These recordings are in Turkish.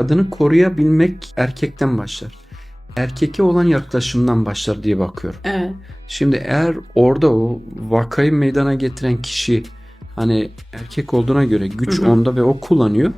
Kadını koruyabilmek erkekten başlar. Erkeke olan yaklaşımdan başlar diye bakıyorum. Evet. Şimdi eğer orada o vakayı meydana getiren kişi hani erkek olduğuna göre güç Hı hı. onda ve o kullanıyor.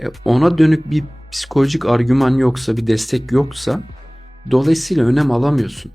E, ona dönük bir psikolojik argüman yoksa, bir destek yoksa dolayısıyla önem alamıyorsun.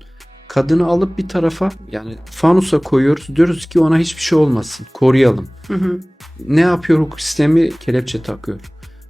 Kadını alıp bir tarafa yani fanusa koyuyoruz. Diyoruz ki ona hiçbir şey olmasın. Koruyalım. Hı hı. Ne yapıyor hukuk sistemi? Kelepçe takıyor.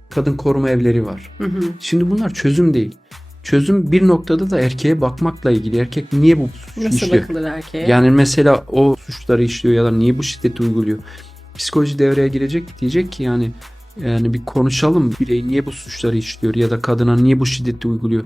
Kadın koruma evleri var. Hı hı. Şimdi bunlar çözüm değil. Çözüm bir noktada da erkeğe bakmakla ilgili. Erkek niye bu suçu Nasıl işliyor? bakılır erkeğe? Yani mesela o suçları işliyor ya da niye bu şiddeti uyguluyor? Psikoloji devreye girecek diyecek ki yani yani bir konuşalım birey niye bu suçları işliyor ya da kadına niye bu şiddeti uyguluyor?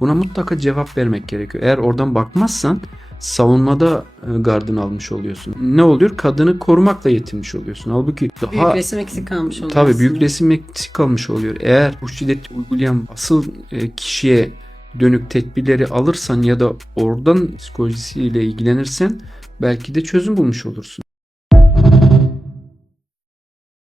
Buna mutlaka cevap vermek gerekiyor. Eğer oradan bakmazsan savunmada e, gardını almış oluyorsun. Ne oluyor? Kadını korumakla yetinmiş oluyorsun. Halbuki daha Büyük resim eksik kalmış oluyor Tabii büyük resim eksik kalmış oluyor. Eğer bu şiddeti uygulayan asıl e, kişiye dönük tedbirleri alırsan ya da oradan psikolojisiyle ilgilenirsen belki de çözüm bulmuş olursun.